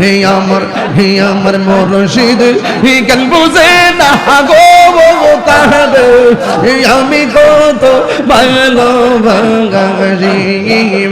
হে আমার হে আমার মুর্শিদ, হে কেন বুঝে না গো তাহার, হে আমি কত ভালো ভাঙারি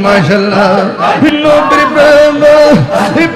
মাশাল্লাহ নবীর প্রেম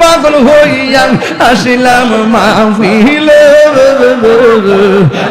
পাগল হইয়া আসিলাম মাহফিলে।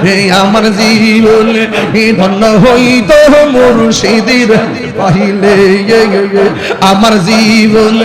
হে আমার জীবন, হে ধন্য হইত মুর্শিদির পাইলে আমার জীবন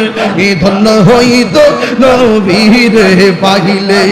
ধন্য হইত নবীর পাইলে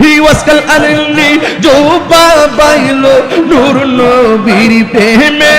হি ওয়াসকাল আনলি জোবা পাইল নূর নবীর প্রেমে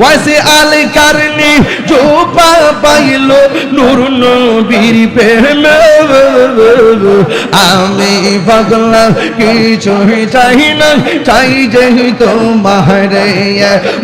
ওয়াসে আল কারনি জোবা পাইলো নূর নবীর প্রেমে। আমি পাগলা কিছু চাই না, চাই যে তোমার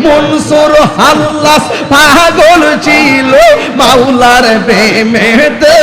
মনসুর হাল্লাস পাগল ছিল মাওলার প্রেমেতে।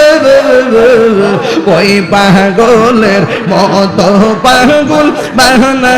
ওই পাগলের মত পাগল বাহানা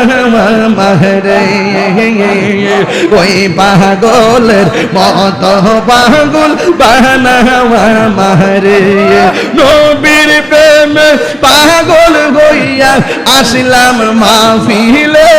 মাহরে ওই পাগলের মত পাগল বাহানা মারে নবীর প্রেম পাগল হইয়া আসলাম মাহফিলে।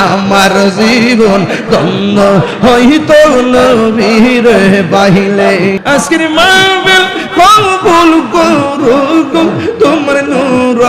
আমার জীবন ধন্য হইত নবীর বাহিলে। আজকের মাহফিল কবুল করুক, তোমার নূর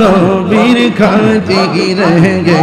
নবীর খাতির গে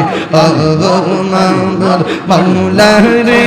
মামর মাওলা রে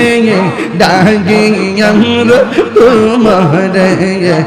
ডাকি আমর তোমার গে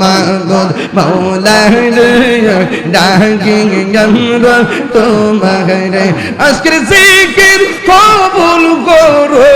মাগর মাওলা রে ডাকি আমর তোমার আজকের জিকির কবুল করুক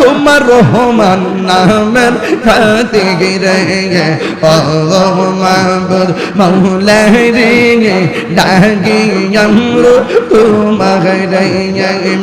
তোমার রহমান নামের খাতির গে। মাগর মাওলা রে ডাকি আমর তোমার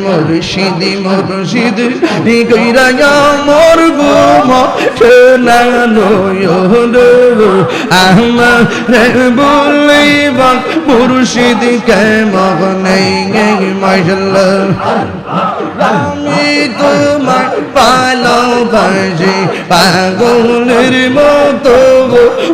মুর্শিদ মুর্শিদ, কইরা মোর গুম। শোনানো আমার বলিব মুর্শিদ কে মগনে মাশাল্লাহ আমি তোমার ভালোবাসি, পাগলের মতো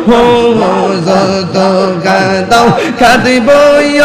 হো যত কাদাও কাঁদিব,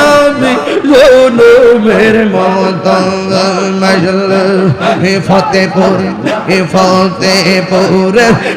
আমি জনমের মতো মাশাল্লাহ হে ফতেপুর হে ফতেপুর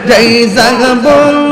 জೈ জাগ বল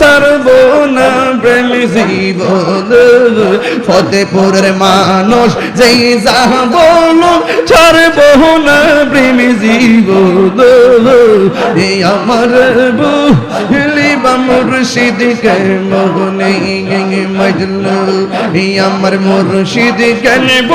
সর্বনা প্রেম জীবন। ফতেপুরের মানুষ যেই যাহ বল না প্রেম জীব এই আমার লিবা মুর্শিদ কে মগনে মজল আমার মুর্শিদ কে নেব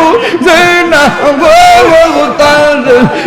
না গো তার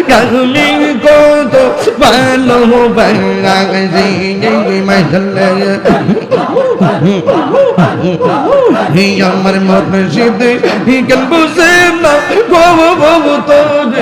আমি কত ভালো বাঙালি মজল আমার মুর্শিদ কেন বুঝে না গো গো তো হি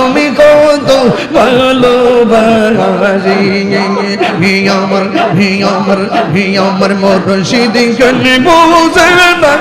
আমি কত ভালোবাসি। আমার আমার আমার মুর্শিদ কেন বোঝে না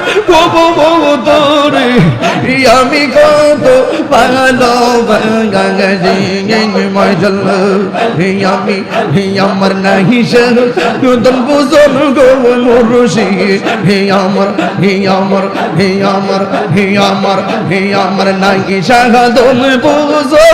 তোরে আমি কত মজল। আমি আমার নাহি সদন বুঝল গো মুর্শিদ হে আমার হে আমার হে আমার হে আমার হে আমার নাহি সাধন বুঝো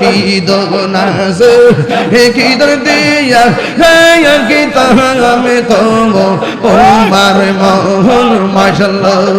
কি দোনাস, হে কি দিয়া কি তাহামে তো তোমার মাশাল্লাহ।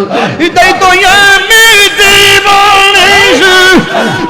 তাই তো আমি জীবনে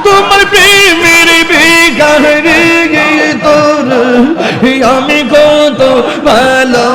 তোমার প্রেমের বিকারে তোর আমি কত ভালো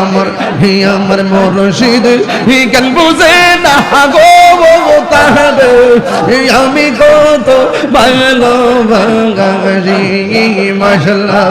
আমার আমার মরশিদ হে কেন বুঝে না গো আমি কত ভালো বাঙালি মশলা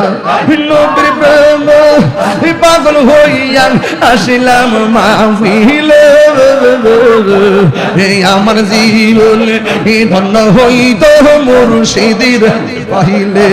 নবীর প্রেম পাগল হইয়া আসিলাম মাহফিলে। এই আমার জীবন ধন্য হইত মুর্শিদির। পাইলে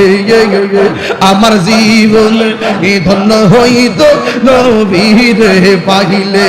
আমার জীবন এই ধন্য হইত নবীর পাইলে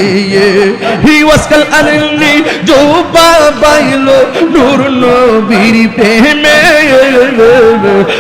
হি ওয়াসকাল আননি জোবা পাইলো নূর নবীর প্রেমে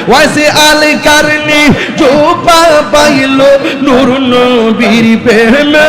ওয়াসে আল কারনি জোবা পাইলো নূর নবীর প্রেমে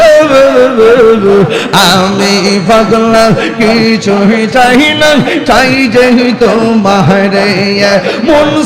আমি পাগলা কিছু চাই না, চাই যে তোমারে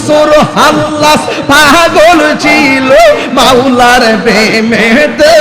মনসুর হাল্লাস পাগল ছিল, মাওলার প্রেমেতে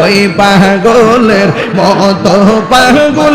ওই পাগলের মত পাগল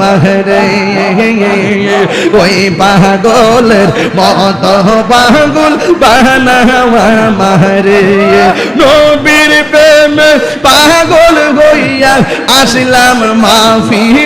মাহরে। ওই পাগলের মত পাগল বাহানা মাহরে। নবীর প্রেমে পাগল হইয়া আসলাম মাহফিলে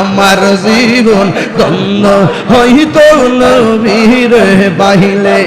আমার জীবন ধন্য হইত নবীর বাহিলে।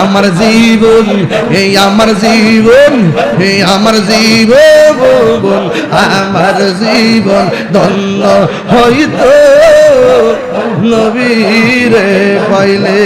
আমার জীবন, এই আমার জীবন, এই আমার জীবন আমার জীবন ধন্য হইত নবীর পাইলে